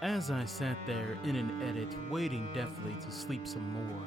As I sat there in an edit, waiting deftly to sleep some more,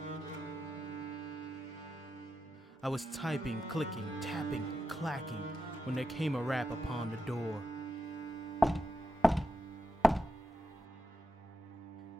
I was typing, clicking, tapping, clacking when there came a rap upon the door.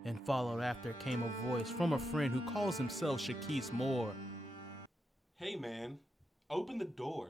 And followed after came a voice from a friend who calls himself Shakis Moore. Hey man, open the door.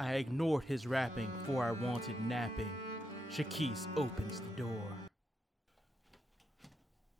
I ignored his rapping, for I wanted napping. Shakis opens the door.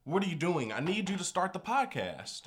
What are you doing? I need you to start the podcast.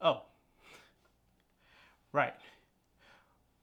Oh. Right.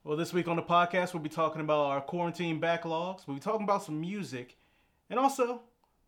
Well, this week on the podcast, we'll be talking about our quarantine backlogs. We'll be talking about some music. And also,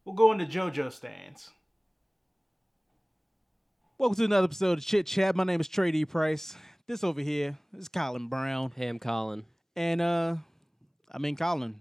we'll go into JoJo stands. Welcome to another episode of Chit Chat. My name is Trae D. Price. This over here is Collin Brown. Hey, I'm Collin. And, uh, I mean, Collin,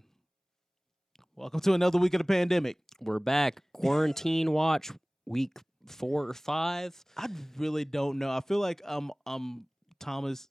welcome to another week of the pandemic. We're back. Quarantine watch week four or five. I really don't know. I feel like um um Thomas,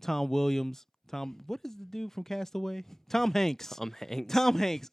Tom Williams, Tom. What is the dude from Castaway? Tom Hanks. Tom Hanks. Tom Hanks.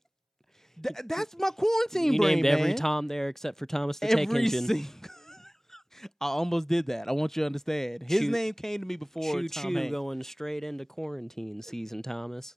Th- that's my quarantine you brain, named every. Tom there except for Thomas the Tank Engine. sing- I almost did that. I want you to understand. His Choo- name came to me before Choo Tom choo Hanks. going straight into quarantine season, Thomas.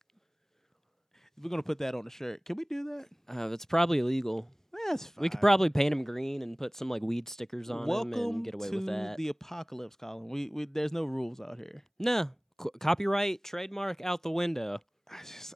We're gonna put that on a shirt. Can we do that? Uh, it's probably illegal. That's fine. We could probably paint them green and put some like weed stickers on Welcome him and get away to with that. the apocalypse, Collin. We, we there's no rules out here. no, Co- copyright, trademark out the window. I just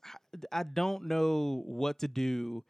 I, I don't know what to do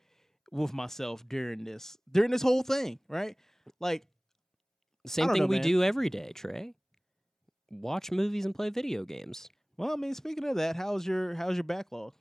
with myself during this during this whole thing, right? Like Same thing know, we man. do every day, Trae. Watch movies and play video games. Well, I mean, speaking of that, how's your how's your backlog?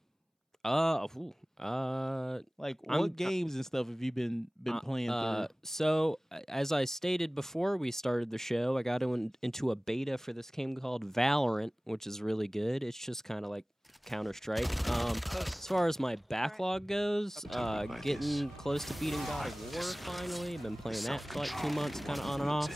Uh, ooh, uh, Like, I'm- what games and stuff have you been been Uh, playing uh, through? so, uh, as I stated before we started the show, I got in, into a beta for this game called Valorant, which is really good. It's just kind of like Counter Strike. Um, as far as my backlog goes, uh, getting close to beating God of War finally. Been playing that for like two months, kind of on and off.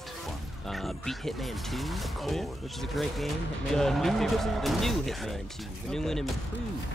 Uh, beat Hitman 2, Oh, which is a great game. Hitman, The one my new favorites. Hitman? The new Hitman 2, the new Okay. and improved.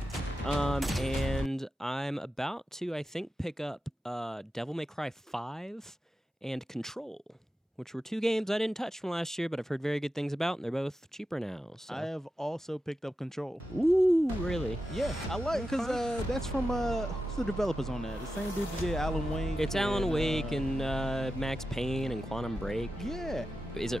Um, and I'm about to, I think, pick up uh, Devil May Cry 5 and Control, which were two games I didn't touch from last year, but I've heard very good things about, and they're both cheaper now. So. I have also picked up Control. Ooh, really? Yeah, I like because uh, that's from uh, who's the developers on that? The same dude that did Alan Wake. It's Alan and, Wake uh, and uh, Max Payne and Quantum Break. yeah, Is it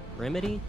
Remedy?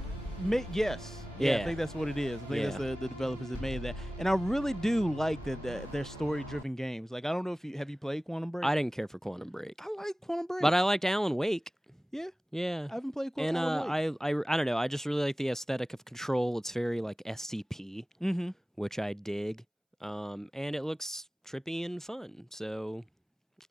Ma- yes. Yeah, I think that's what it is. I think that's the, the developers that made that, and I really do like that that they're story-driven games. Like I don't know if you have you played Quantum Break. I didn't care for Quantum Break, I like Quantum Break, but I liked Alan Wake. yeah, Yeah. I haven't played Quantum And uh, Break. I, I, I don't know. I just really like the aesthetic of Control. It's very like SCP. mm-hmm. which I dig. Um, and it looks trippy and fun. So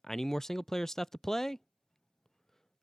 I need more single player stuff to play.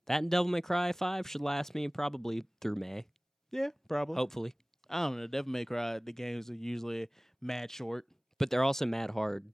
That and Devil May Cry 5 should last me probably through May, Yeah, probably. hopefully. I don't know. Devil May Cry. The games are usually mad short. But they're also mad hard.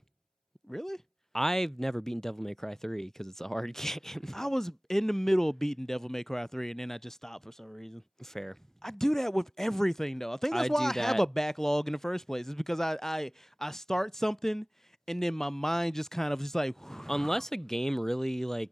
Really? I've never beaten Devil May Cry 3 because it's a hard game. I was in the middle of beating Devil May Cry 3 and then I just stopped for some reason. Fair. I do that with everything though. I think that's I why I do have a backlog in the first place. It's because I I I start something and then my mind just kind of just like Unless a game really like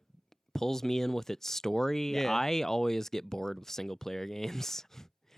pulls me in with its story, Yeah. I always get bored with single player games.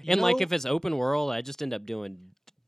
You and like if it's open world, I just end up doing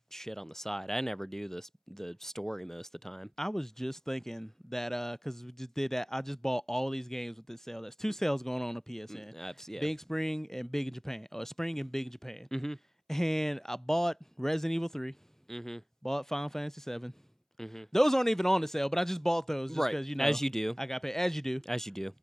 shit on the side. I never do this the story most of the time. I was just thinking that uh cuz we just did that I just bought all these games with this sale. There's two sales going on on PSN. Mm, yeah. Big Spring and Big in Japan or Spring and Big in Japan. Mhm. And I bought Resident Evil 3, Mhm. bought Final Fantasy 7. Mhm. Those aren't even on the sale, but I just bought those just Right. because you know as you do. I got paid as you do. As you do.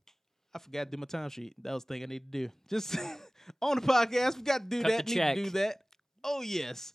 I forgot to do my time sheet. That was the thing I need to do. Just on the podcast, we got to do Cut that. Need check. to do that. Oh yes.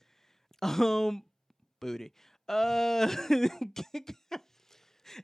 Um, booty. Uh,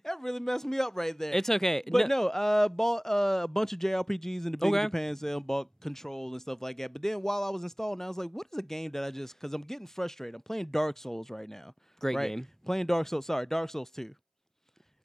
that really messed me up right there. It's okay. but No- no, uh, bought uh, a bunch of JRPGs in the big Okay. Japan sale, bought Control and stuff like that. But then while I was installing, I was like, "What is a game that I just?" Because I'm getting frustrated. I'm playing Dark Souls right now. great right? game. Playing Dark Souls. Sorry, Dark Souls Two.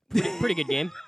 Pretty, pretty good game.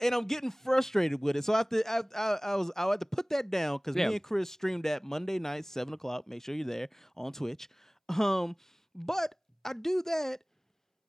and I'm getting frustrated with it. So I have to, I, I, I was, I had to put that down because Yeah. me and Chris streamed that Monday night, seven o'clock. Make sure you're there on Twitch. Um, but I do that,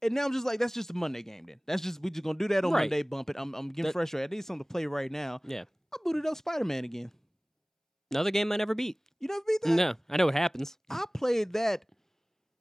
And now I'm just like, that's just a Monday game. Then that's just we just gonna do that on Right. Monday. Bump it. I'm I'm getting That- frustrated. I need something to play right now. Yeah. I booted up Spider Man again. Another game I never beat. You never beat that? No, I know what happens. I played that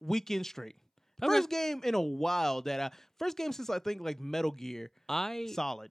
weekend straight. Okay. First game in a while that I first game since I think like Metal Gear. I Solid.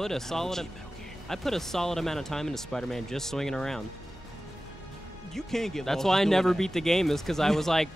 Put a solid. OG I put a solid amount of time into Spider-Man just swinging around. You can't get. That's lost why I never that. beat the game. Is because I was like, I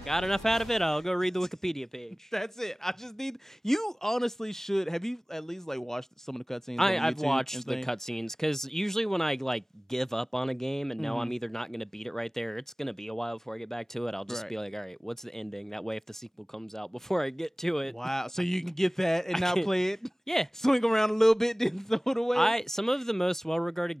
got enough out of it. I'll go read the Wikipedia page. That's it. I just need. You honestly should. Have you at least like watched some of the cutscenes? I, I've watched the cutscenes because usually when I like give up on a game and know Mhm. I'm either not going to beat it right there, it's going to be a while before I get back to it. I'll just be like, all right, what's the ending? That way, if the sequel comes out before I get to it, Wow. So you can get that and I not can- play it, yeah. swing around a little bit, then throw it away. I some of the most well-regarded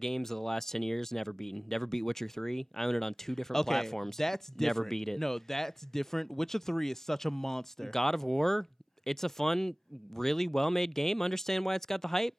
games of the last ten years never beaten. Never beat Witcher three. I own it on two different okay, platforms. That's different. Never beat it. No, that's different. Witcher Three is such a monster. God of War. It's a fun, really well-made game. Understand why it's got the hype.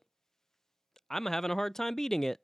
I'm having a hard time beating it.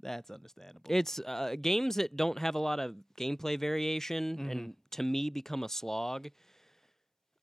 That's understandable. It's uh, games that don't have a lot of gameplay variation Mm-hmm. and to me become a slog.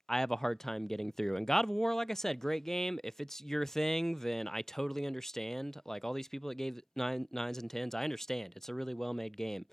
I have a hard time getting through. And God of War, like I said, great game. If it's your thing, then I totally understand. Like all these people that gave nine nines and tens, I understand. It's a really well made game.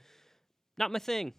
Not my thing.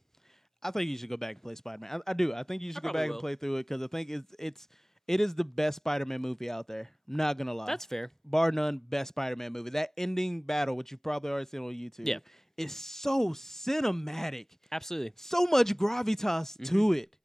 I think you should go back and play Spider Man. I, I do. I think you should go back will. and play through it because I think it's it's it is the best Spider Man movie out there. I'm not gonna lie. That's fair. bar none best Spider Man movie. That ending battle, which you've probably already seen on YouTube, Yeah. is so cinematic. Absolutely. So much gravitas Mm-hmm. to it.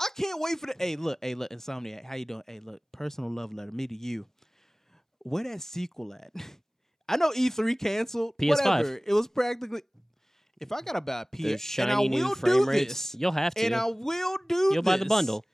I can't wait for the. Hey, look, hey, look, Insomniac, how you doing? Hey, look, personal love letter, me to you. Where that sequel at? I know E3 canceled. PS5. Whatever. It was practically. If I gotta buy a PS, and I new will frame do rates. this, You'll have to. and I will do. You'll buy the bundle.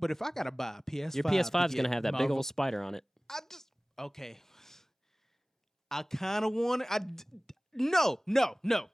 But if I gotta buy a PS5, Your PS5 is gonna have that big old spider on it. I just okay. I kind of want it. I d- no, no, no.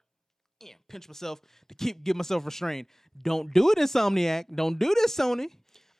Yeah, pinch myself to keep get myself restrained. Don't do it, Insomniac. Don't do this, Sony.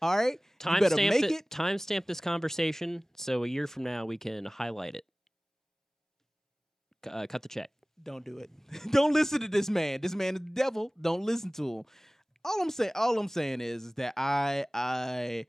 All right, you better Timestamp make it. it. Timestamp this conversation so a year from now we can highlight it. Uh, cut the check. Don't do it. don't listen to this man. This man is the devil. Don't listen to him. All I'm saying, all I'm saying is, is that I, I,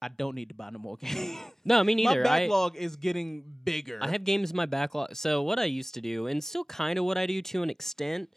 I don't need to buy no more games. No, me neither. My I backlog is getting bigger. I have games in my backlog. So what I used to do, and still kind of what I do to an extent,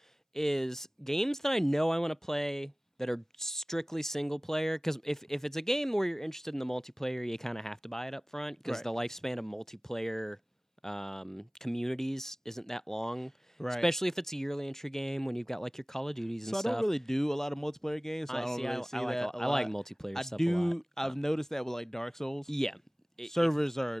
is games that I know I want to play that are strictly single player. Because if if it's a game where you're interested in the multiplayer, you kind of have to buy it up front because Right. the lifespan of multiplayer um, communities isn't that long. right. Especially if it's a yearly entry game when you've got like your Call of Duties and stuff. so I stuff. don't really do a lot of multiplayer games. So I, I don't see. really I, see I like that. a- I like multiplayer I stuff a lot. do. I've Um, noticed that with like Dark Souls. yeah. It- it- Servers are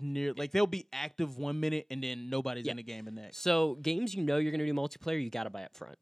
near like they'll be active one minute and then nobody's Yeah. in the game the next. So games you know you're gonna do multiplayer, you gotta buy up front.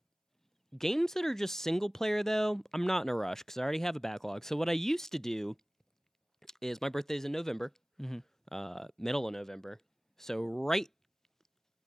Games that are just single player though, I'm not in a rush because I already have a backlog. So what I used to do is my birthday's in November, Mhm. uh, middle of November. So right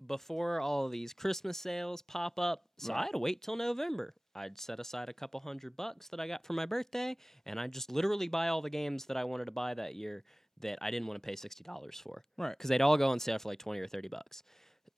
before all of these Christmas sales pop up, so I had to wait till November. I'd set aside a couple hundred bucks that I got for my birthday, and I'd just literally buy all the games that I wanted to buy that year that I didn't want to pay sixty dollars for Right. because they'd all go on sale for like 20 or 30 bucks.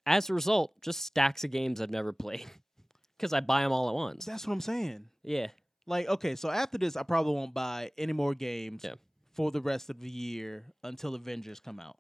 As a result, just stacks of games I've never played because I buy them all at once. That's what I'm saying. Yeah. Like okay, so after this, I probably won't buy any more games Yeah. for the rest of the year until Avengers come out.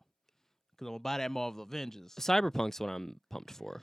Because I'm gonna buy that Marvel Avengers. Cyberpunk's what I'm pumped for.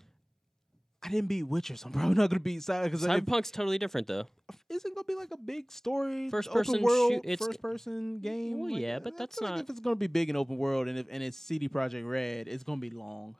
I didn't beat Witcher, so I'm probably not gonna beat Cyber. Because Cyberpunk's totally different though. isn't gonna be like a big story, First person world, shoot- first person game. Well, Like, yeah, but that's feel like not- if it's gonna be big and open world, and if and it's CD Projekt Red, it's gonna be long.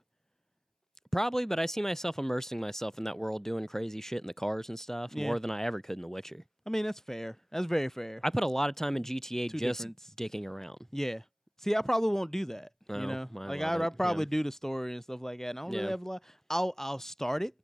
Probably, but I see myself immersing myself in that world doing crazy shit in the cars and stuff Yeah. more than I ever could in The Witcher. I mean, that's fair. That's very fair. I put a lot of time in GTA Two just difference. dicking around. yeah. See, I probably won't do that. No, you know, like I, I probably yeah. do the story and stuff like that. And I don't Yeah. really have a lot. I'll I'll start it.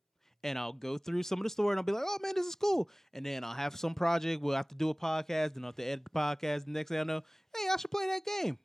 And I'll go through some of the story and I'll be like, oh man, this is cool. And then I'll have some project. We'll have to do a podcast. Then I'll have to edit the podcast. The next thing I know, hey, I should play that game.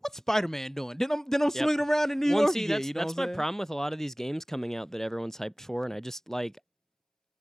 What's Spider Man doing? Then I'm then I'm Yep. swinging around in New Well, York. see, that's you know that's my saying? problem with a lot of these games coming out that everyone's hyped for, and I just like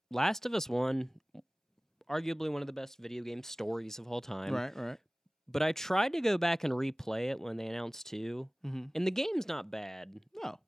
Last of Us One, arguably one of the best video game stories of all time. Right, right. But I tried to go back and replay it when they announced two, Mm-hmm. and the game's not bad, No,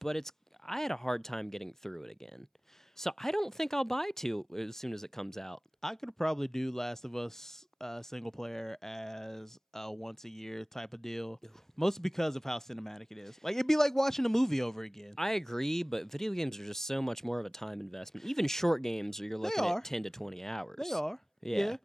but it's I had a hard time getting through it again. So I don't think I'll buy two as soon as it comes out. I could probably do Last of Us uh, single player as a once a year type of deal, mostly because of how cinematic it is. Like it'd be like watching a movie over again. I agree, but video games are just so much more of a time investment. Even short games, you're looking at ten to twenty hours. They are. Yeah.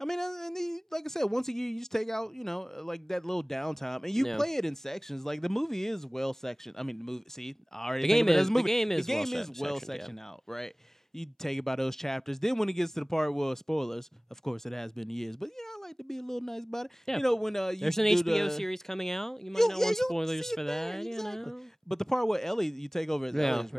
I mean, and the, like I said, once a year you just take out, you know, like that little downtime, and you Yeah. play it in sections. Like the movie is well sectioned. I mean, the movie. See, I already The game is- the game is the game well is well sectioned, yeah. sectioned out, right? You take about those chapters. Then when it gets to the part, well, spoilers. Of course, it has been years, but you know, I like to be a little nice about it. Yeah. You know, when uh, you There's an HBO the- series coming out. You might You- not yeah, want spoilers for it that. You know, But the part where Ellie you take over as Yeah, Ellie is yeah.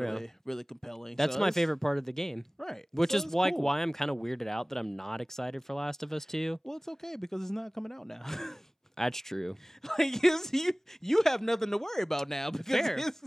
really, really compelling. that's So my favorite part of the game. right? Which So is like cool. why I'm kind of weirded out that I'm not excited for Last of Us 2. Well, it's okay because it's not coming out now. That's true. like you, you have nothing to worry about now because Fair. it's,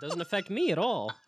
Doesn't affect me at all.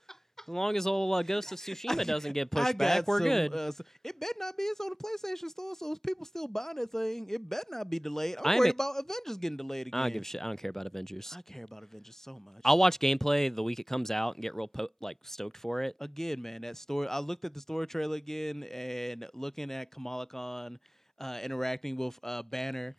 As long as old uh, Ghost of Tsushima doesn't get pushed back, we're some, good. uh, it better not be. It's on the PlayStation Store, so it's people still buying that thing. It better not be delayed. I'm I'm worried a- about Avengers getting delayed again. I don't give a shit. I don't care about Avengers. I care about Avengers so much. I'll watch gameplay the week it comes out and get real po- like stoked for it. again, man, that story. I looked at the story trailer again and looking at Kamala Khan uh, interacting with uh, Banner.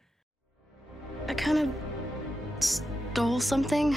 I kind of stole something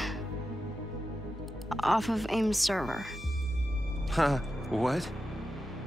off of AIM's server. Huh? What?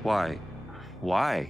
Why? Why?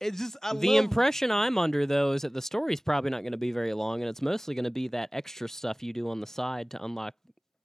It's just I the love, impression I'm under though is that the story's probably not going to be very long, and it's mostly going to be that extra stuff you do on the side to unlock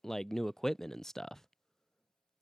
like new equipment and stuff.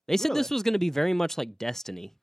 They said this was going to be very much like Destiny,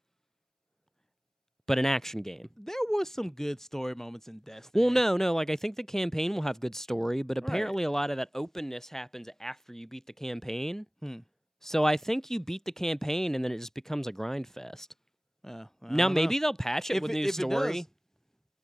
but an action game. There was some good story moments in Destiny. Well, no, no. Like I think the campaign will have good story, but Right. apparently a lot of that openness happens after you beat the campaign. Hmm. So I think you beat the campaign, and then it just becomes a grind fest. Uh, Now don't know. maybe they'll patch it If with it- new story.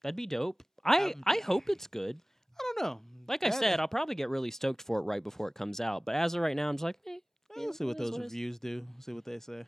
That'd be dope. I Um, I hope it's good. I don't know. Like I That- said, I'll probably get really stoked for it right before it comes out. But as of right now, I'm just like, eh, yeah, we'll see what those what reviews do. See what they say.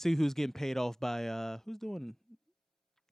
See who's getting paid off by uh who's doing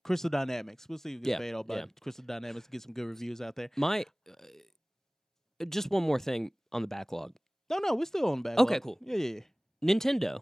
Crystal Dynamics. We'll see who gets Yeah, paid off by yeah. Crystal Dynamics. Get some good reviews out there. my. Uh, just one more thing on the backlog. No, no, we're still on back. Okay, cool. Yeah, yeah, yeah. Nintendo,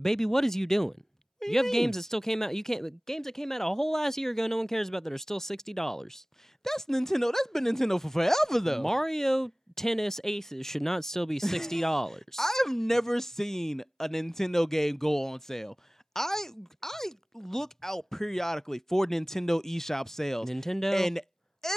baby, what is you doing? Do You have games that still came out. You can't games that came out a whole last year ago. No one cares about that are still sixty dollars. That's Nintendo. That's been Nintendo for forever, though. Mario Tennis Aces should not still be sixty dollars. I've never seen a Nintendo game go on sale. I I look out periodically for Nintendo eShop sales Nintendo and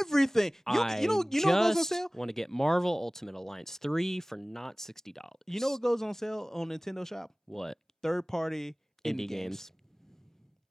everything. You, I you know you know what goes on sale? want to get Marvel Ultimate Alliance three for not sixty dollars. You know what goes on sale on Nintendo Shop? what Third party indie, indie games?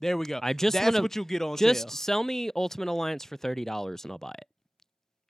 There we go. I just That's wanna- what you get on Just sale. sell me Ultimate Alliance for thirty dollars and I'll buy it.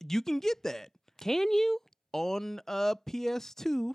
You can get that Can you? on uh PS2.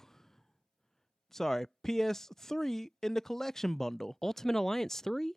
Sorry, PS3 in the collection bundle. Ultimate Alliance three?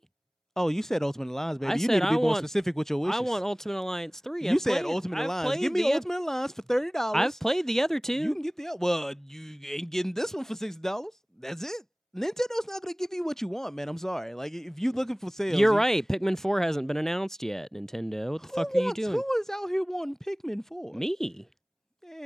Oh, you said Ultimate Alliance, baby. I you need to I be more want- specific with your wishes. I want Ultimate Alliance three. You I've said played- Ultimate I've Alliance. Give me Ultimate Alliance for thirty dollars. I've played the other two. You can get the well. You ain't getting this one for sixty dollars. That's it. Nintendo's not gonna give you what you want, man. I'm sorry. Like if you're looking for sales, You're you- right. Pikmin four hasn't been announced yet. Nintendo, what the Who fuck are you wants- doing? Who is out here wanting Pikmin Four? Me.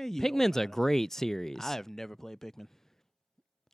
You Pikmin's a great series. I have never played Pikmin.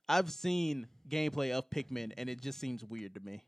I've seen gameplay of Pikmin, and it just seems weird to me.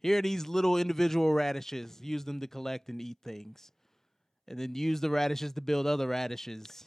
Here are these little individual radishes. Use them to collect and eat things, and then use the radishes to build other radishes,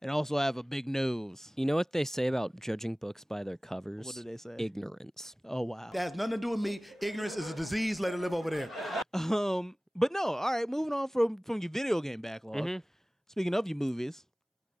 and also have a big nose. You know what they say about judging books by their covers? What do they say? Ignorance. oh wow. That has nothing to do with me. Ignorance is a disease. Let it live over there. Um, but no. All right, moving on from from your video game backlog. Mhm. Speaking of your movies,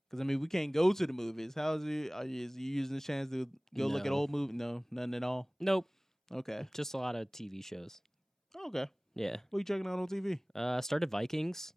because I mean we can't go to the movies. How's you? Are you, is you using the chance to go look at old movies? No, nothing at all. Nope. Okay. Just a lot of TV shows. Okay. Yeah. What are you checking out on TV? Uh, I started Vikings.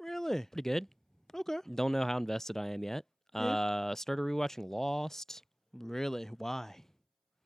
Really? Pretty good. Okay. Don't know how invested I am yet. Yeah. Uh, started rewatching Lost Really? Why?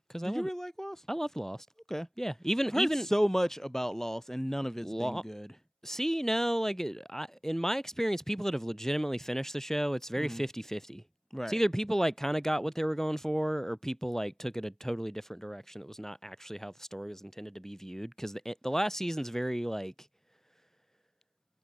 because I Did you love, really like Lost? I loved Lost. Okay. Yeah. Even I've heard even so much about Lost, and none of it's Lo- been good. see no like it, I, in my experience, people that have legitimately finished the show, it's very Mhm. 50-50. Right. It's either people like kind of got what they were going for, or people like took it a totally different direction that was not actually how the story was intended to be viewed. Because the the last season's very like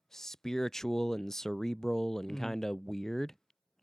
spiritual and cerebral and Mhm. kind of weird.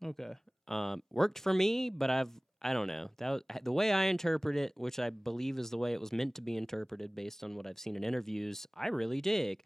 okay. Um, worked for me, but I've I don't know that was, the way I interpret it, which I believe is the way it was meant to be interpreted based on what I've seen in interviews. I really dig.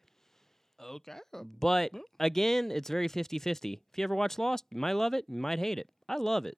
Okay. But again, it's very 50-50. If you ever watch Lost, you might love it, you might hate it. I love it.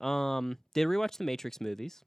Um, did rewatch the Matrix movies.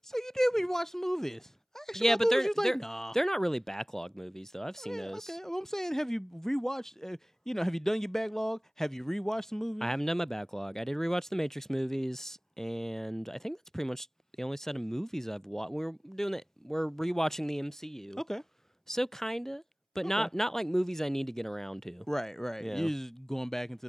So you did rewatch the movies? I actually Yeah, but they're they're like, nah. they're not really backlog movies though. I've seen Yeah, those. Okay, well, I'm saying, have you rewatched? Uh, you know, have you done your backlog? Have you rewatched the movie? I haven't done my backlog. I did rewatch the Matrix movies, and I think that's pretty much the only set of movies I've watched. We're doing it. We're rewatching the MCU, Okay. so kinda, but Okay. not not like movies I need to get around to. Right, right. Yeah. You're just going back into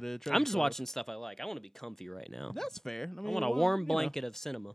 the. I'm just trove. watching stuff I like. I want to be comfy right now. That's fair. I, I mean, want a warm you know. blanket of cinema.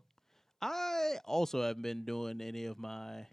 I also haven't been doing any of my.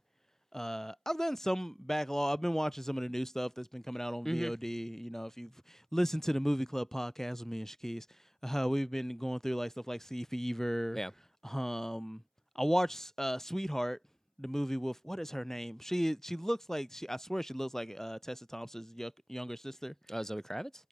Uh, I've done some backlog. I've been watching some of the new stuff that's been coming out on Mhm. VOD. You know, if you've listened to the Movie Club podcast with me and Shakis, uh, we've been going through like stuff like Sea Fever. Yeah. Um, I watched uh, Sweetheart, the movie with what is her name? She she looks like she. I swear she looks like uh, Tessa Thompson's yo- younger sister. Uh, Zoe Kravitz.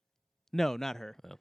No, not her. Oh.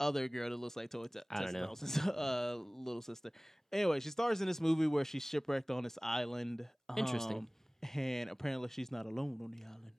Other girl that looks like Toy Te- I don't know. Uh, little sister. Anyway, she stars in this movie where she's shipwrecked on this island. Interesting. um, and apparently she's not alone on the island.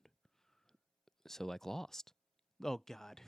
So like Lost. Oh God.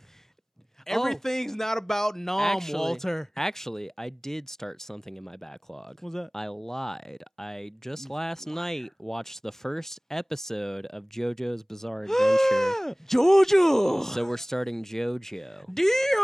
Oh. Everything's not about Nom, Actually- Walter. Actually, I did start something in my backlog. What's that? I lied. I just last night watched the first episode of JoJo's Bizarre Adventure. Jojo! so we're starting JoJo.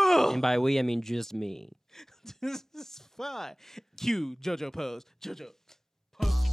Deal! And by we, I mean just me. this is fine. Cue Jojo pose. Jojo. Pose.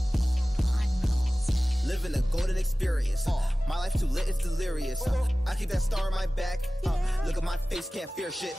Living a golden experience. Uh, my life too lit, it's delirious. Uh, I keep that star on my back. Uh, look at my face, can't fear shit.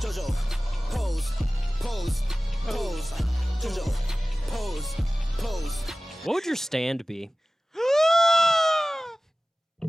Jojo, pose, pose, pose. Jojo, pose, pose. What would your stand be? I'm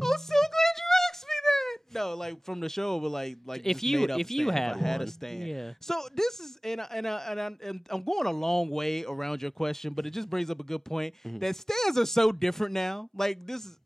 so glad you asked me that. No, like from the show, but like like If you made up if you stand, had I had a stand. yeah. So this is and I, and I, and, I, and I'm going a long way around your question, but it just brings up a good point Mhm. that stands are so different now. Like this is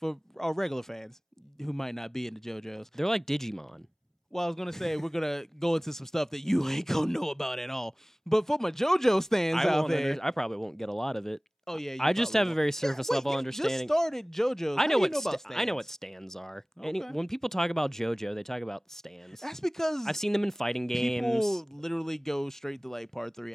for our regular fans who might not be into JoJo's. They're like Digimon. Well, I was gonna say we're gonna go into some stuff that you ain't gonna know about at all. But for my JoJo stands I, out there, under- I probably won't get a lot of it. Oh yeah, I just have a very surface yeah, level wait, understanding. Just started JoJo. I know what know sta- I know what stands are. Okay. Any, when people talk about JoJo, they talk about stands. That's because I've seen them in fighting games. People literally go straight to like part three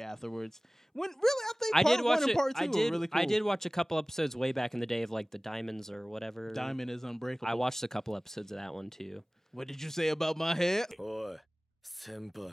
afterwards. When really, I think I part did watch one and part two I did, really cool. I did watch a couple episodes way back in the day of like the diamonds or whatever. Diamond is unbreakable. I watched a couple episodes of that one too. What did you say about my hair? Oh, senpai.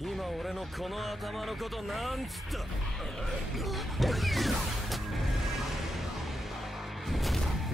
今俺のこの頭のことなんつった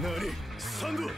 何サンゴ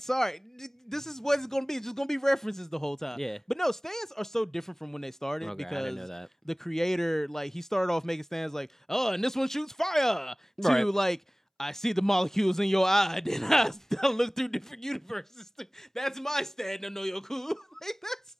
Sorry, th- this is what it's gonna be. It's just gonna be references the whole time. Yeah. But no, stands are so different from when they started Okay, I because didn't know that. the creator, like, he started off making stands like, oh, and this one shoots fire. Right. To like, I see the molecules in your eye, then I, I look through different universes. That's my stand. I know you're cool. like that's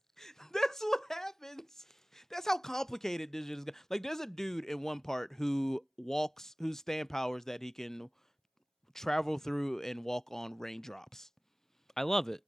that's what happens. That's how complicated this is. Like, there's a dude in one part who walks, whose stand powers that he can travel through and walk on raindrops. I love it.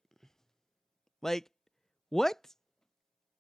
Like, what?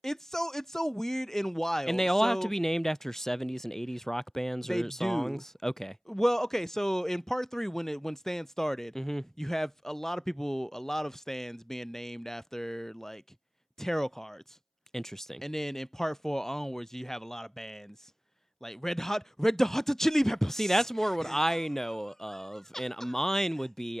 It's so it's so weird and wild. And they all have to be named after 70s and 80s rock bands or do. songs. Okay. Well, okay, so in part three, when it when Stan started, hmm you have a lot of people, a lot of stands being named after like tarot cards, Interesting. and then in part four onwards, you have a lot of bands like Red Hot, Red Hot Chili Peppers. See, that's more what I know of. And mine would be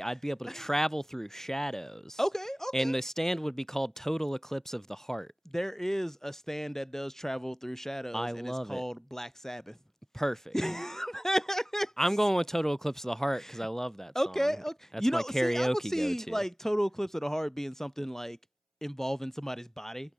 I'd be able to travel through shadows. okay. Okay, And the stand would be called Total Eclipse of the Heart. there is a stand that does travel through shadows, I and love it's it. called Black Sabbath. Perfect. I'm going with Total Eclipse of the Heart because I love that song. Okay, okay. That's you know, my see, I would karaoke see go-to. like total eclipse of the heart being something like involving somebody's body.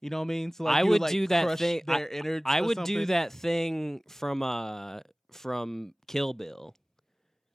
You know what I mean? So like I would like, do that thing- I- I would do that thing from uh from Kill Bill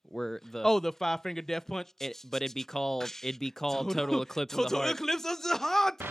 where the Oh, the five finger death punch. it, but it'd be called it'd be called Total, Eclipse of the Total Heart. Eclipse of the Heart.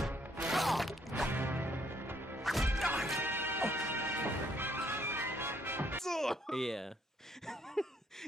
Yeah.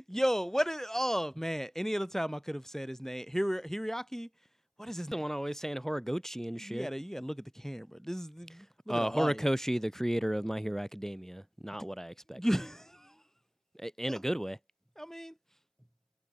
Yo, what is? Oh man, any other time I could have said his name. Hiri, Hiriaki. What is this? The one always saying Horikoshi and You shit. gotta, you gotta look at the camera. This is Uh, the audience. Horikoshi, the creator of My Hero Academia. Not what I expected. In a good way. I mean,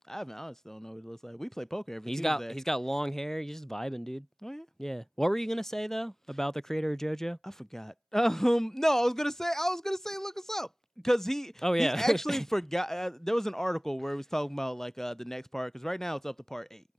I haven't. I just don't know what it looks like. We play poker every He's Tuesday. got he's got long hair. He's just vibing, dude. oh yeah, Yeah. What were you gonna say though about the creator of JoJo? I forgot. Um, no, I was gonna say. I was gonna say, look us up because he. Oh, he yeah. actually forgot. Uh, there was an article where it was talking about like uh the next part because right now it's up to part eight,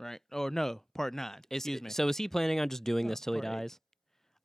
right? Or no, part nine. Is excuse me. so is he planning on just doing Oh, this till he part eight. dies?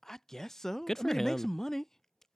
I guess so. Good I for it Make some money.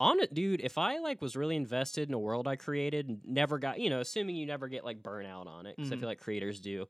On it, dude. If I like was really invested in a world I created and never got, you know, assuming you never get like burnout on it, because I Mhm. feel like creators do,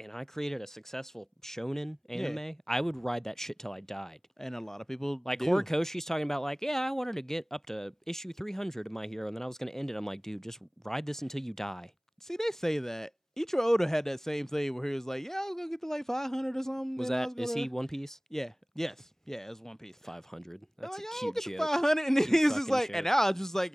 and I created a successful shonen Yeah. anime, I would ride that shit till I died. And a lot of people Like do. Horikoshi's talking about, like, yeah, I wanted to get up to issue 300 of My Hero, and then I was going to end it. I'm like, dude, just ride this until you die. See, they say that. Ichiro Oda had that same thing where he was like, "Yeah, I was gonna get to like 500 or something." Was I that, is he One Piece? Yeah. Yes. Yeah. It's One Piece. 500. That's like, a cute joke. 500, and he's just like, joke. and now I'm just like,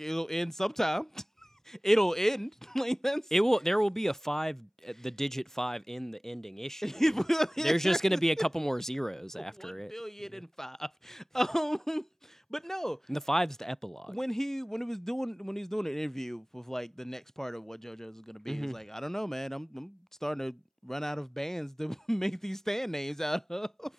it'll end sometime. it'll end. like that's It will. There will be a five, uh, the digit five in the ending issue. There's just going to be a couple more zeros after One it. billion and five. Um, but no, And the five's the epilogue. when he when he was doing when he was doing an interview with like the next part of what JoJo's is gonna be, he's Mhm. like, I don't know, man. I'm I'm starting to run out of bands to make these stand names out of.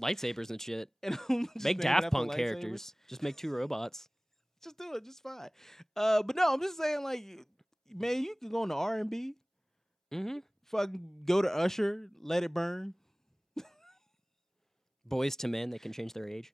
Lightsabers and shit. And Make Daft Punk characters. Just make two robots. Just do it, just fine. Uh, but no, I'm just saying, like, man, you can go into R and B, Mm-hmm. fucking go to Usher, let it burn, Boys to men, they can change their age.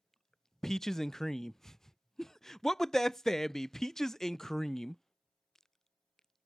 peaches and cream. what would that stand be? Peaches and cream.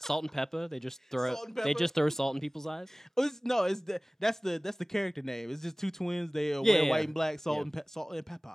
Salt and pepper, they just throw Salt they just throw salt in people's eyes. Oh, it's, no, it's the that's the that's the character name. It's just two twins. They uh, Yeah, wear yeah. white and black, salt and pe- salt and pepper.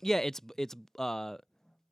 Yeah, it's it's uh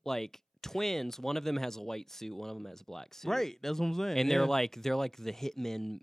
like twins. One of them has a white suit, one of them has a black suit. Right, that's what I'm saying. And they're like they're like the hitmen,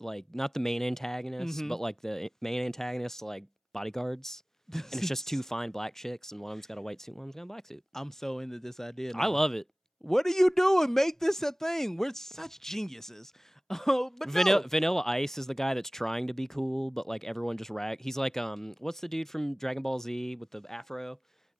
like not the main antagonists, Mhm. but like the main antagonists, like bodyguards. And it's just two fine black chicks, and one of them's got a white suit, one of them's got a black suit. I'm so into this idea. I love it. What are you doing? Make this a thing. We're such geniuses. Oh, but Vanilla, no. Vanilla Ice is the guy that's trying to be cool, but like everyone just rag. He's like, um, what's the dude from Dragon Ball Z with the afro?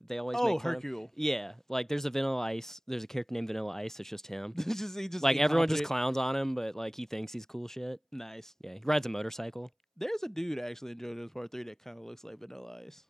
They always Oh, make fun of? Hercule. Yeah, like there's a Vanilla Ice. There's a character named Vanilla Ice. It's just him. Just, he just like everyone just clowns on him, but like he thinks he's cool shit. nice. Yeah, he rides a motorcycle. There's a dude actually in JoJo's Part Three that kind of looks like Vanilla Ice.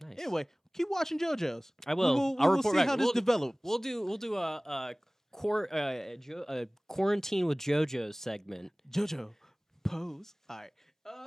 Nice. Anyway, keep watching JoJo's. I We will. we I'll will report see back. how this We'll- develops. We'll do we'll do a, a, quar- uh, a, jo- quarantine with JoJo segment. JoJo pose. All right.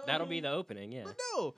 That'll be Um, the opening. Yeah. But no.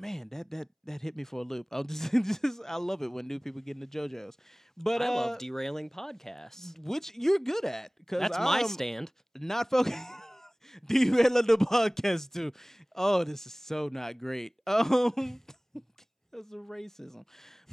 Man, that that that hit me for a loop. I'm just, just I love it when new people get into JoJo's. But I uh, love derailing podcasts. which you're good at because That's my I'm stand. not focused. derailing the podcast too. Oh, this is so not great. Um, that's racism.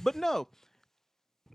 But no,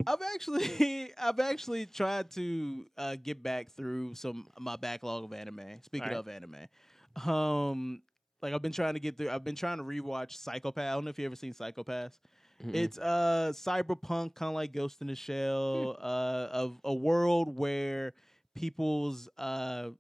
I've actually I've actually tried to uh, get back through some my backlog of anime. Speaking Alright. of anime, um, like I've been trying to get through. I've been trying to rewatch Psycho-Pass. I don't know if you ever seen Psychopaths. Mm-mm. It's uh cyberpunk, kind of like Ghost in the Shell, Hmm. uh, of a world where people's uh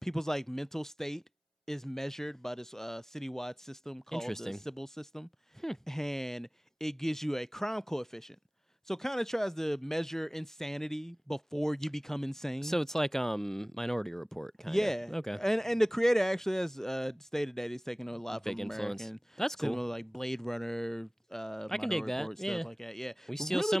people's like mental state is measured by this uh citywide system called the. Sibyl System, Hmm. and it gives you a crime coefficient. So kind of tries to measure insanity before you become insane. So it's like um Minority Report kind of. yeah. Okay. and and the creator actually has uh, stated that he's taking a lot Big from influence. American, That's cool. like Blade Runner. Uh, I can dig that, Report, yeah. stuff like that. Yeah, We steal really so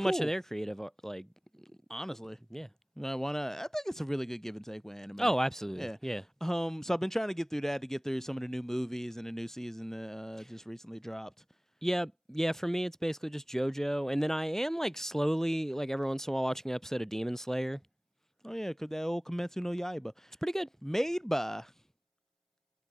much of their creative art, like honestly. yeah. I wanna. I think it's a really good give and take with anime. Oh, absolutely. Yeah. Yeah. um. So I've been trying to get through that to get through some of the new movies and the new season that uh, just recently dropped. Yeah, yeah. For me, it's basically just JoJo, and then I am like slowly, like every once in a while, watching an episode of Demon Slayer. Oh yeah, cause that old Kimetsu no Yaiba, It's pretty good. made by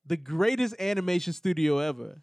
the greatest animation studio ever,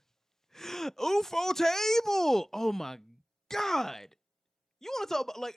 Ufotable. Oh my god, You want to talk about like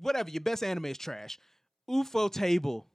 whatever your best anime is trash. Ufotable,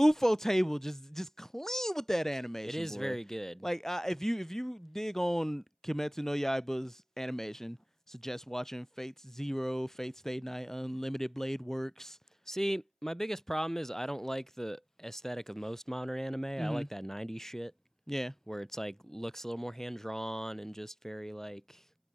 Ufotable, just just clean with that animation. It is boy. very good. like uh, if you if you dig on Kimetsu no Yaiba's animation, suggest watching Fates Zero, Fate Stay Night, Unlimited Blade Works. See, my biggest problem is I don't like the aesthetic of most modern anime. I Mhm. like that 90s shit Yeah, where it's like looks a little more hand drawn and just very like.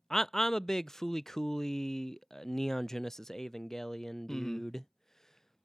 I, I'm a big Fooly Cooly uh, Neon Genesis Evangelion Mhm. dude,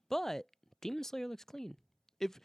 but Demon Slayer looks clean. If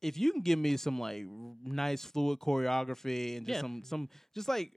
if you can give me some like nice fluid choreography and just Yeah. some some just like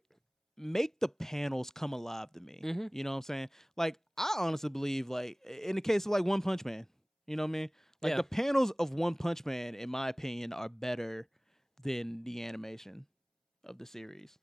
make the panels come alive to me. Mhm. You know what I'm saying? Like I honestly believe like in the case of like One Punch Man, you know what I mean? Like Yeah. the panels of One Punch Man in my opinion are better than the animation of the series.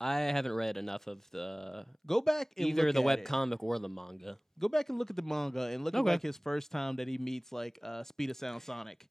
I haven't read enough of the Go back and either look the at web it. comic or the manga. Go back and look at the manga and look Okay. at like his first time that he meets like uh Speed of Sound Sonic.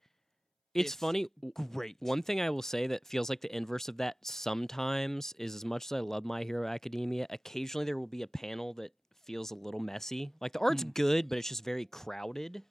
It's, It's funny. w- Great. One thing I will say that feels like the inverse of that sometimes is as much as I love My Hero Academia, occasionally there will be a panel that feels a little messy. Like the art's Mm. good, but it's just very crowded.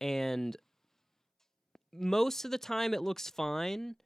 And most of the time it looks fine,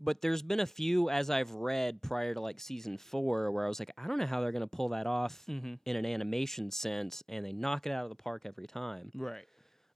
but there's been a few as I've read prior to like season 4 where I was like I don't know how they're going to pull that off mm-hmm. in an animation sense and they knock it out of the park every time. Right.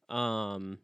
Um,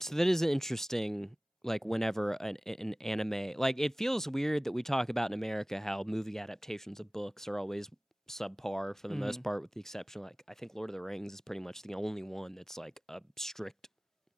so that is interesting. Like whenever an, an anime, like it feels weird that we talk about in America how movie adaptations of books are always subpar for the most part, with the exception like I think Lord of the Rings is pretty much the only one that's like a strict,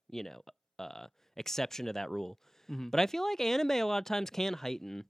you know, uh, exception to that rule. Mhm. But I feel like anime a lot of times can heighten.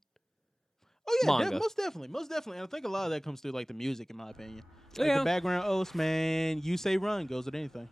Oh yeah, manga. most definitely, most definitely. And I think a lot of that comes through like the music, in my opinion. Oh, Like yeah. the background oaths, man. You say run goes with anything.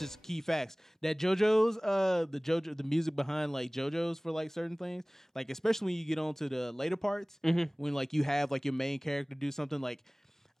That's, just key facts. That JoJo's, uh, the JoJo, the music behind like JoJo's for like certain things, like especially when you get on to the later parts, Mhm. when like you have like your main character do something like.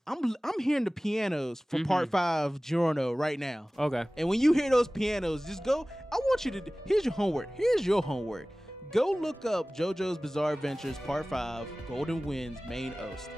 I'm I'm hearing the pianos for part five Giorno right now. Okay. And when you hear those pianos, just go. I want you to. Here's your homework. Here's your homework. Go look up JoJo's Bizarre Adventures Part Five, Golden Winds Main OST,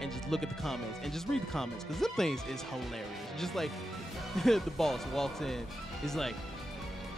and just look at the comments and just read the comments because them things is hilarious. Just like the boss walks in, He's like,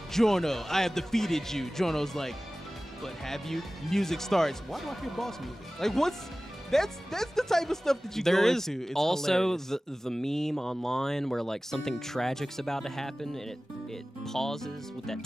Giorno, I have defeated you. Giorno's like, but have you? Music starts. Why do I hear boss music? Like, what's that's that's the type of stuff that you There go is into. It's also hilarious. the the meme online where like something tragic's about to happen and it it pauses with that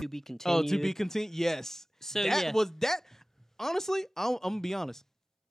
to be continued. Oh, to be continued. Yes. So, that yeah. was that. Honestly, I'm, I'm gonna be honest.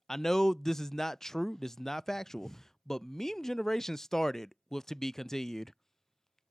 I know this is not true. This is not factual. But meme generation started with to be continued.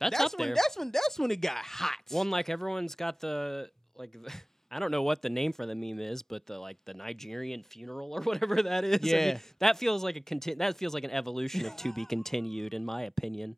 that's, That's, up when there. that's when that's when it got hot. One like everyone's got the like the, I don't know what the name for the meme is, but the like the Nigerian funeral or whatever that is. I mean, Yeah. that feels like a conti- that feels like an evolution of to be continued in my opinion.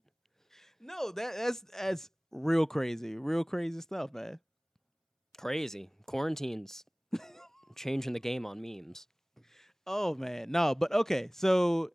no, that that's that's real crazy, real crazy stuff, man. Crazy. Quarantines changing the game on memes. Oh man, no, but okay. So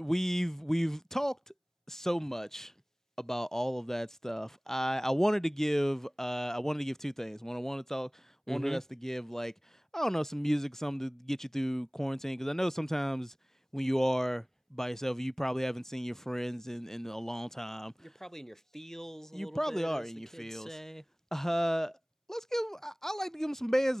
we've we've talked so much about all of that stuff. I I wanted to give uh I wanted to give two things. One, I wanted to talk wanted Mhm. us to give like I don't know some music, something to get you through quarantine because I know sometimes when you are by yourself, you probably haven't seen your friends in in a long time. You're probably in your feels. a You little probably bit, are as in your kids feels. say. Uh, let's give. I, I like to give them some bands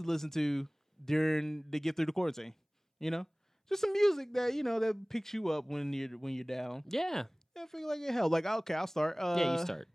to listen to during to get through the quarantine. You know, just some music that you know that picks you up when you're when you're down. Yeah. I feel like it helped. Like, okay, I'll start. Uh, yeah, you start.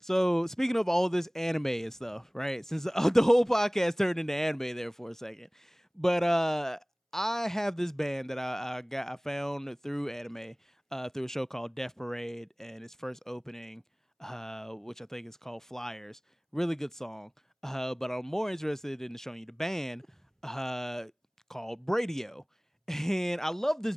So speaking of all this anime and stuff, right? Since uh, the whole podcast turned into anime there for a second, but uh, I have this band that I, I got I found through anime, uh, through a show called Death Parade, and its first opening uh, which I think is called Flyers. Really good song. Uh, but I'm more interested in showing you the band uh, called Bradio. And I love this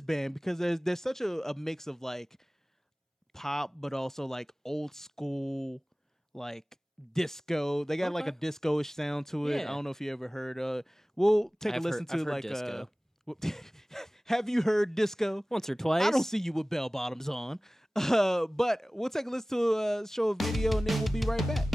band because there's there's such a, a mix of like pop, but also like old school, like disco. They got like a Okay. disco-ish sound to it. I don't know if you ever heard. Uh, we'll take I've a listen heard- to like disco. uh, have you heard disco? Once or twice. I don't see you with bell bottoms on. Uh, but we'll take a listen to a show a video and then we'll be right back.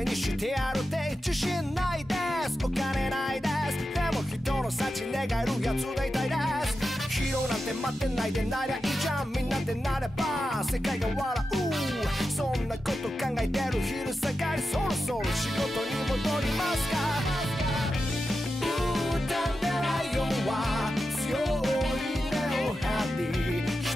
せにしてやるって自信ないです。お金ないです。でも人の幸願えるやつでいたいです。ヒーローなんて待ってないでなりゃいいじゃん。みんなでなれば世界が笑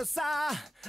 るさ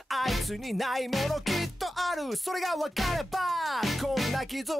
あいつにないものきっとある。それが分かればこんな傷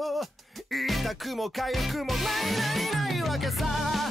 痛くも痒くもないないないわけさ。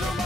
Luma.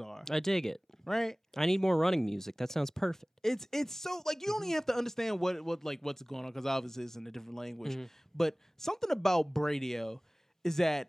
Songs are, I dig it. right? I need more running music. That sounds perfect. It's it's so like you don't even have to understand what what like what's going on because obviously it's in a different language. Mhm. But something about Bradio is that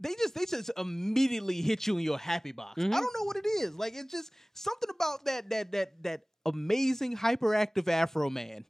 they just they just immediately hit you in your happy box. Mhm. I don't know what it is. Like it's just something about that that that that amazing hyperactive Afro man.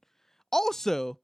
Also,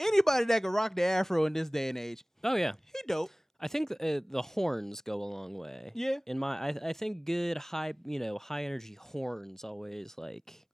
anybody that can rock the Afro in this day and age, Oh yeah. he dope. I think uh, the horns go a long way. Yeah. In my, I, I think good high, you know, high energy horns always like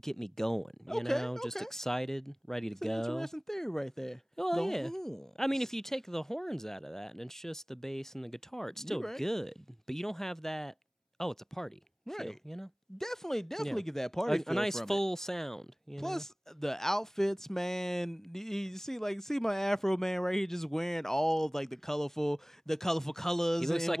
get me going. You Okay, know, just excited, ready to an go. interesting theory right there. Oh The yeah. I mean, if you take the horns out of that and it's just the bass and the guitar, it's still right. good. But you don't have that. Oh, it's a party. Feel, Right. you know, Definitely, definitely get that party. a, a nice from it. full sound. You know? Plus the outfits, man. You see, like, see my Afro man right here, just wearing all like the colorful, the colorful colors. he looks like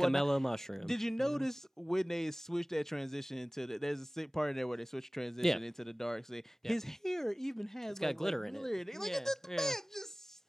a mellow mushroom. Did you notice when they switched that transition into the? There's a si- part in there where they switch transition into the dark. Yeah. his hair even has It's got like, glitter like, in it. glitter Look Yeah, at the, the yeah. man just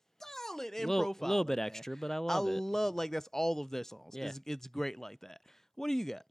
A and little, profile. A little bit extra, but I love I it. love like that's all of their songs. Yeah. It's, it's great like that. What do you got?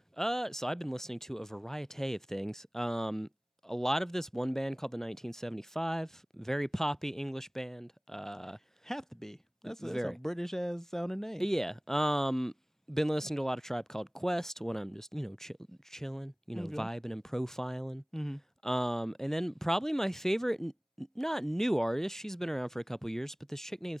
Uh, so I've been listening to a variety of things. Um, a lot of this one band called the 1975, very poppy English band. Uh, Have to be. That's a, that's a Very. British ass sounding name. yeah. Um, been listening to a lot of Tribe Called Quest when I'm just you know chill, chilling, you know, Okay. vibing and profiling. Mm-hmm. Um, and then probably my favorite, n- not new artist. She's been around for a couple years, but this chick named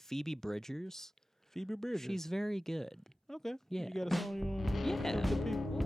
Phoebe Bridgers. Phoebe Bridgers. She's very good. okay. Yeah. You got a song you want? Yeah.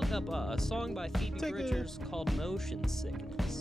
Look up uh, a song by Phoebe Take a- Bridgers called Motion Sickness.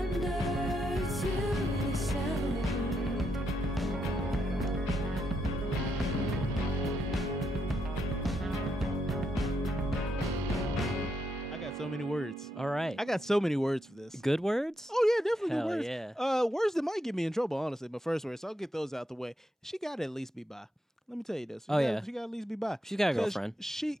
I got so many words for this. Good words? Oh yeah, definitely Hell good words. yeah. Uh, words that might get me in trouble, honestly. But first words, so I'll get those out the way. She got to at least be by. Let me tell you this. She Oh, gotta- yeah. she got to at least be by. She's got a girlfriend. She.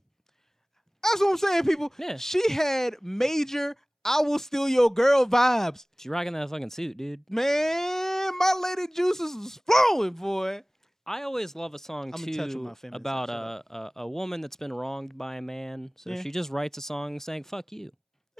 That's what I'm saying, people. Yeah. She had major I will steal your girl vibes. She rocking that fucking suit, dude. Man, my lady juices was flowing, boy. I always love a song I'm in touch with too about a, a a woman that's been wronged by a man. So Yeah. she just writes a song saying "fuck you."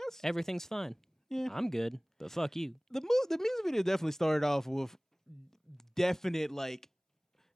That's- Everything's fine. Yeah. I'm good, but fuck you. the mu- the music video definitely started off with definite like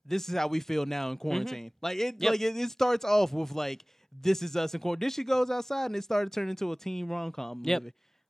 this is how we feel now in quarantine. Like it Mm-hmm. Yep. like it, it starts off with like this is us in quarantine. Then she goes outside and it started turning into a teen rom com movie. Yep.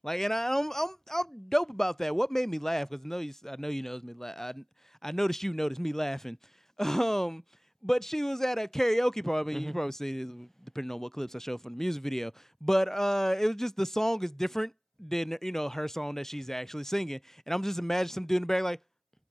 Like and I, I'm I'm I'm dope about that. What made me laugh because I know you I know you noticed me la- I I noticed you noticed me laughing. Um, but she was at a karaoke party. Mm-hmm. You probably see it depending on what clips I show from the music video. But uh, it was just the song is different than you know her song that she's actually singing, and I'm just imagining some dude in the back like,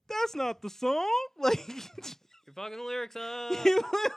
that's not the song, like. You're fucking the lyrics up.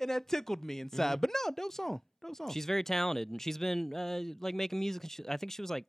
and that tickled me inside. But no, dope song, dope song. Mm-hmm. She's very talented, and she's been uh, like making music. and she- I think she was like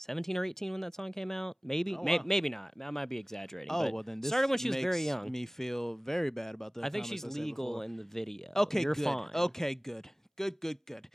17 or 18 when that song came out. Maybe, Oh, May- maybe not. I might be exaggerating. Oh but well, then this started when she was very young. Me feel very bad about that. I think she's legal in the video. Okay, You're good. fine. Okay, good, good, good, good.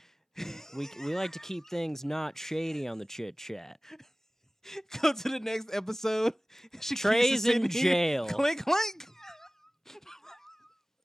We we like to keep things not shady on the chit chat. Go to the next episode. She Trae's in jail. Clink, clink.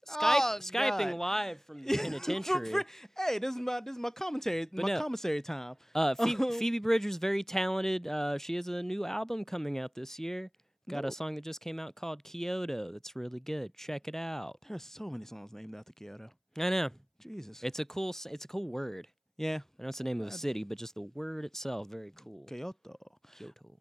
Skype Oh, skyping God. live from the penitentiary. hey, this is my this is my commentary. But my no. commissary time. Uh, Phoebe, Phoebe Bridgers very talented. Uh, she has a new album coming out this year. Got a song that just came out called Kyoto. That's really good. Check it out. There's so many songs named after Kyoto. I know Jesus. it's a cool. It's a cool word. yeah. I know it's the name of a city, but just the word itself, very cool. Kyoto. Kyoto.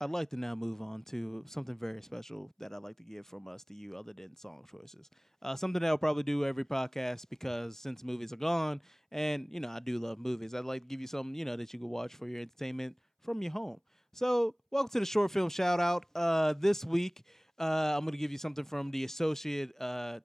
I'd like to now move on to something very special that I'd like to give from us to you, other than song choices. Uh, something that I'll probably do every podcast because since movies are gone, and you know I do love movies, I'd like to give you something you know that you can watch for your entertainment from your home. So, welcome to the short film shout out. Uh, this week, uh, I'm going to give you something from the Associate uh,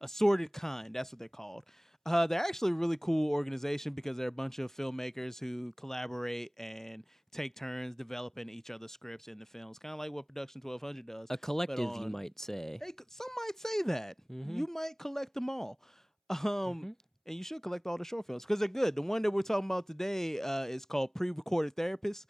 Assorted Kind. That's what they're called. Uh, they're actually a really cool organization because they're a bunch of filmmakers who collaborate and take turns developing each other's scripts in the films, kind of like what Production 1200 does. A collective, you might say. Hey, some might say that. Mhm. You might collect them all. Um, Mhm. and you should collect all the short films because they're good. The one that we're talking about today uh, is called Pre-Recorded Therapist.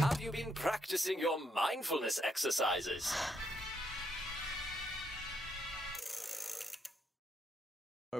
Have you been practicing your mindfulness exercises?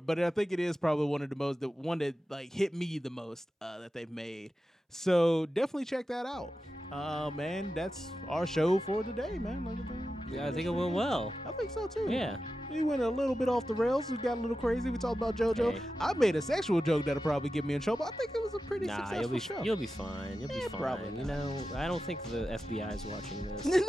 but I think it is probably one of the most the one that like hit me the most uh, that they've made. So definitely check that out. Uh, man, that's our show for today, man. Like, uh, Yeah, I think it went well. I think so too. Yeah. We went a little bit off the rails. We got a little crazy. We talked about JoJo. Hey. I made a sexual joke that'll probably get me in trouble. I think it was a pretty Nah, successful you'll be show. you'll be fine. You'll be fine. probably You know, I don't think the FBI is watching this.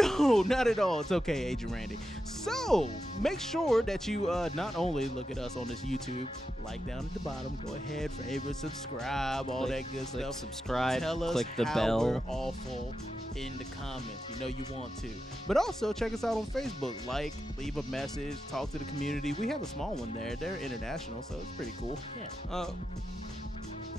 No, not at all. It's okay, Agent Randy. So make sure that you uh, not only look at us on this YouTube, like down at the bottom, go ahead, favorite, subscribe, all Click- that good click stuff. subscribe, Tell us click the how we're bell. awful in the comments. You know you want to. But also check us out on Facebook. Like, leave a message, talk to the community. We have a small one there. They're international, so it's pretty cool. Yeah. Uh.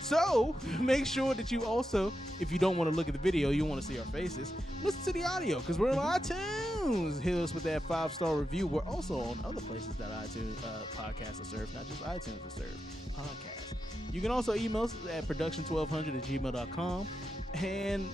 So make sure that you also, if you don't want to look at the video, you want to see our faces, listen to the audio because we're on iTunes. Hit us with that five star review. We're also on other places that iTunes uh, podcasts are served, not just iTunes are served podcasts. You can also email us at production1200 at gmail.com. And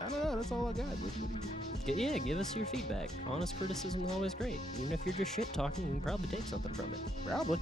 I don't know, that's all I got. What, what do you? G- yeah, give us your feedback. Honest criticism is always great. Even if you're just shit talking, we can probably take something from it. Probably.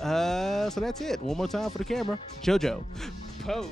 Uh, so that's it. One more time for the camera. JoJo. Pose.